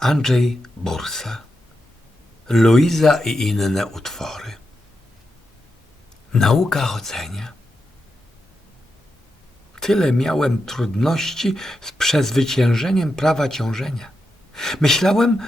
Andrzej Bursa, Luiza i inne utwory. Nauka ocenia. Tyle miałem trudności z przezwyciężeniem prawa ciążenia. Myślałem,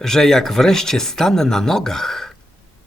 że jak wreszcie stanę na nogach,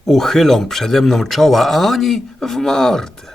uchylą przede mną czoła, a oni w mordę.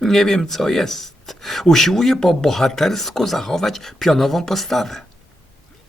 Nie wiem, co jest. Usiłuję po bohatersku zachować pionową postawę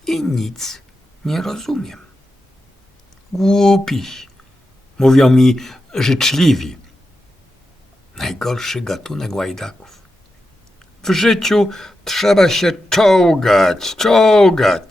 i nic nie rozumiem. Głupiś, mówią mi życzliwi. Najgorszy gatunek łajdaków. W życiu trzeba się czołgać, czołgać.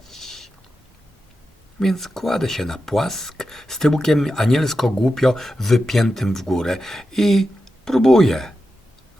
Więc kładę się na płask z tyłkiem anielsko głupio wypiętym w górę i próbuję.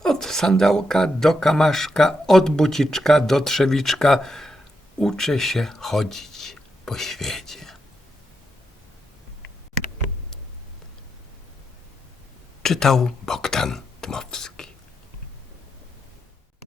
Od sandałka do kamaszka, od buciczka do trzewiczka uczę się chodzić po świecie. Czytał Bogdan Dmowski.